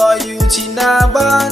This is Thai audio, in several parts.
ที่หน้าบ้าน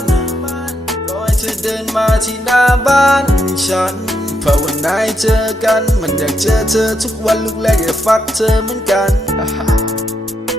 รอให้เธอเดินมาที่หน้าบ้านฉันเพราะวันไหนเจอกัน มันอยากเจอเธอทุกวันลูกแรกอยากฟักเธอเหมือนกัน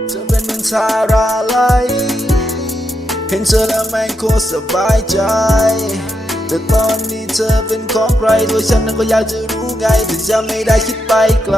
เธอเป็นเหมือนทาราไลเห็นเธอแล้วแม่งโคตรสบายใจ แต่ตอนนี้เธอเป็นของใครตัวฉันนั้นก็อยากจะรู้ไง แต่จะไม่ได้คิดไปไกล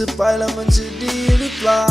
ธอไปแล้วมันจะดีหรือเปล่า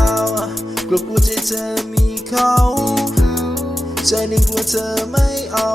กลัวกลัวใจเธอมีเขาใจหนึ่งกลัวเธอไม่เอา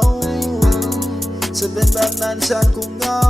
จะเป็นแบบนั้นฉันคงเหงา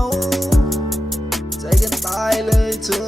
ใจกันตายเลยเธอ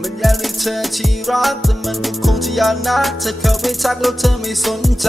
มันอยากเรีเธอที่รักแต่มันก็คงจะยากนักเธอเข้าไปทักแล้วเธอไม่สนใจ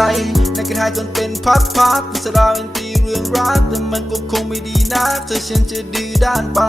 นั่นก็หายจนเป็นพักพักๆสราวเป็นตีเรื่องรักแต่มันก็คงไม่ดีนักเธอฉันจะดื้อด้านไป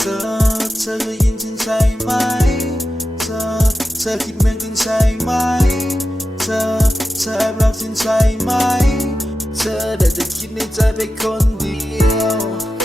เธอเธอ อคิดเหมือนกันใช่ไหม เธอ เธอแอบรักฉันใช่ไหม เธอได้แต่คิดในใจไปคนเดียว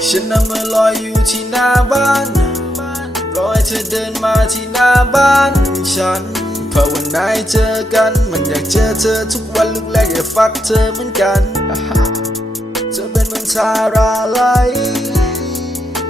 ฉันนั่งเมื่อลอยอยู่ที่หน้าบ้านรอให้เธอเดินมาที่หน้าบ้าน ฉันเพราวันไหนเจอกัน มันอยากเจอเธอทุกวันลูกแรกอยากฟักเธอเหมือนกัน เธอเป็นเหมือนทาราไล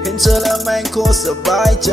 เห็นเธอแล้วแม่งโคตรสบายใจ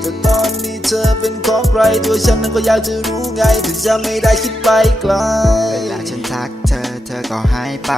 แต่ตอนนี้ ธอเป็นของใครตัวฉันนั้นก็อยากจะรู้ไงถึงจะไม่ได้คิดไปไกลเวลาฉันทักเธอเธอก็หายไป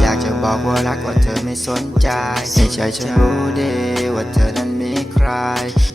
อยากจะบอกว่ารักว่าเธอไม่สนใจในใจฉันรู้ดีว่าเธอนั้นมีใคร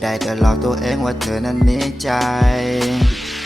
ได้แต่หลอกตัวเองว่าเธอนั้นมีใจ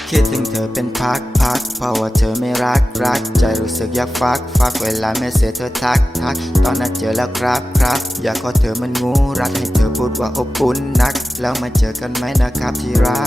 คิดถึงเธอเป็นพักพักเพราะว่าเธอไม่รักรัก ใจรู้สึกอยากฟักฟักเวลาแม่เสียเธอทักทัก ตอนนั้นเจอแล้วครับครับ อยากขอเธอมันงูรักให้เธอพูดว่าอบอุ่นนัก แล้วมาเจอกันไหมนะครับที่รั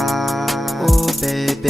ก โอ้เบเบ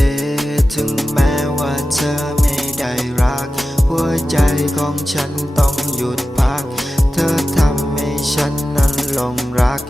ถึงแม้ว่าเธอไม่ได้รัก หัวใจของฉันต้องหยุดพัก เธอทำให้ฉันนั้นหลงรัก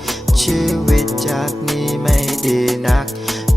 ชีวิตจากนี้ไม่ดีนัก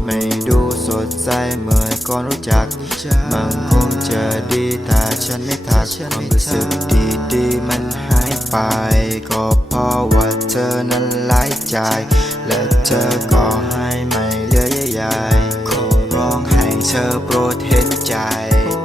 ไม่ดู ดใสเมื่อก่อนรู้จัก มันคงจะดีถ้าฉันไม่ทักความรู้สึกดีๆมันหายไป ก็เพราะว่าเธอนั้นหลายใจ และเธอก็ให้ไม่เหลือใหญ่ๆขอร้องให้เธอโปรดเห็นใจ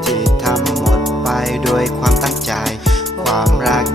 ที่ทำหมดไปด้วยความตั้งใจ ความรัก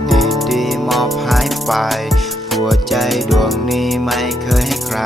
ดีๆมอบหายไป หัวใจดวงนี้ไม่เคยให้ใคร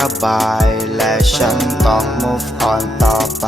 ระบาย และฉันต้อง move on ต่อไป